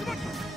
Come on.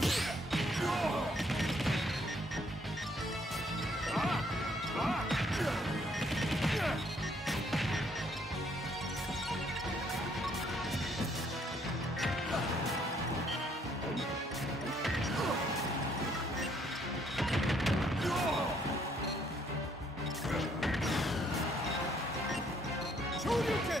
昇竜拳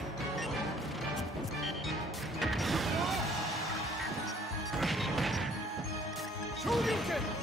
昇拳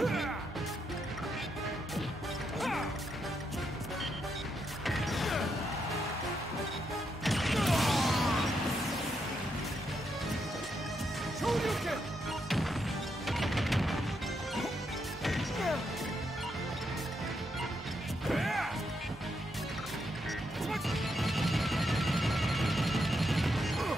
Show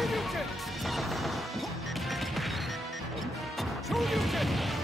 you can! You can...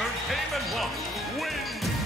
Entertainment One wins.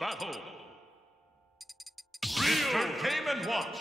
battle. Real came and watch.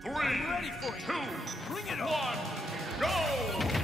Three, ready for two, bring it on. One, go!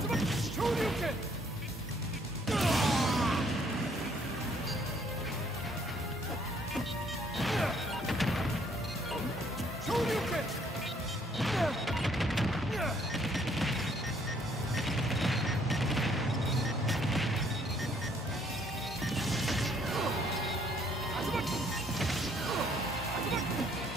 集まり昇竜拳